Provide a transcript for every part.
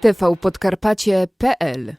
tvpodkarpacie.pl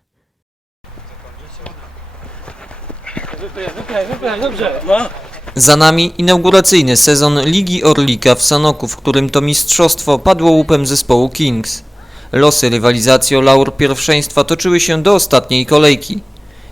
Za nami inauguracyjny sezon Ligi Orlika w Sanoku, w którym to mistrzostwo padło łupem zespołu Kings. Losy rywalizacji o laur pierwszeństwa toczyły się do ostatniej kolejki.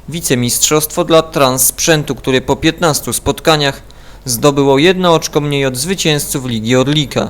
Wicemistrzostwo dla Transsprzętu, który po 15 spotkaniach zdobyło jedno oczko mniej od zwycięzców Ligi Orlika.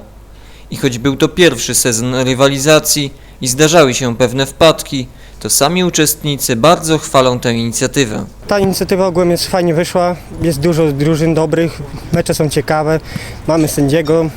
I choć był to pierwszy sezon rywalizacji i zdarzały się pewne wpadki, to sami uczestnicy bardzo chwalą tę inicjatywę. Ta inicjatywa ogółem jest fajnie wyszła, jest dużo drużyn dobrych, mecze są ciekawe, mamy sędziego,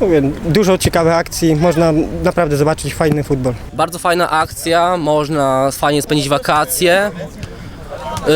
mówię, dużo ciekawych akcji, można naprawdę zobaczyć fajny futbol. Bardzo fajna akcja, można fajnie spędzić wakacje.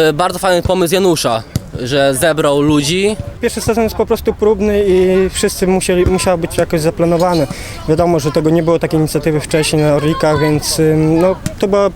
Y, Bardzo fajny pomysł Janusza, że zebrał ludzi. Pierwszy sezon jest po prostu próbny i wszyscy musieli, musiało być jakoś zaplanowane. Wiadomo, że tego nie było takiej inicjatywy wcześniej na Orlikach, więc no, to były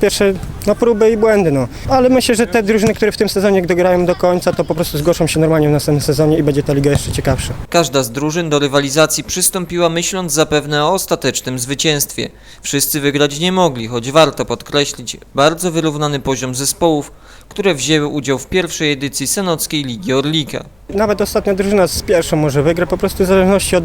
pierwsze no, próby i błędy. No. Ale myślę, że te drużyny, które w tym sezonie dograją do końca, to po prostu zgłoszą się normalnie w następnym sezonie i będzie ta liga jeszcze ciekawsza. Każda z drużyn do rywalizacji przystąpiła myśląc zapewne o ostatecznym zwycięstwie. Wszyscy wygrać nie mogli, choć warto podkreślić bardzo wyrównany poziom zespołów, które wzięły udział w pierwszej edycji Senockiej Ligi Orlika. Nawet ostatnia drużyna z pierwszą może wygra, po prostu w zależności od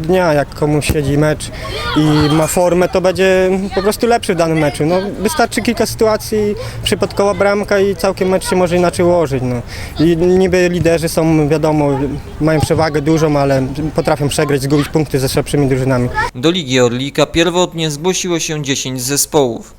dnia, jak komuś siedzi mecz i ma formę, to będzie po prostu lepszy w danym meczu. No, wystarczy kilka sytuacji, przypadkowa bramka i całkiem mecz się może inaczej ułożyć. No. I niby liderzy są, wiadomo, mają przewagę dużą, ale potrafią przegrać, zgubić punkty ze słabszymi drużynami. Do Ligi Orlika pierwotnie zgłosiło się 10 zespołów.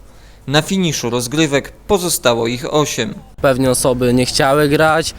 Na finiszu rozgrywek pozostało ich 8. Pewnie osoby nie chciały grać,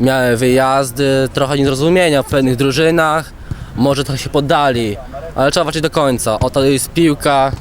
miały wyjazdy, trochę niezrozumienia w pewnych drużynach, może trochę się poddali, ale trzeba walczyć do końca. Oto jest piłka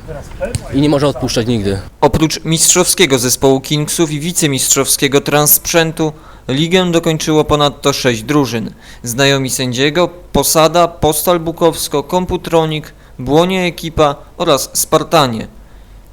i nie można odpuszczać nigdy. Oprócz mistrzowskiego zespołu Kingsów i wicemistrzowskiego Transsprzętu, ligę dokończyło ponadto 6 drużyn. Znajomi sędziego, Posada, Postal Bukowsko, Komputronik, Błonie Ekipa oraz Spartanie.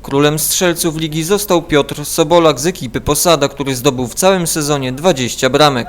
Królem strzelców ligi został Piotr Sobolak z ekipy Posada, który zdobył w całym sezonie 20 bramek.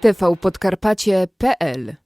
tvpodkarpacie.pl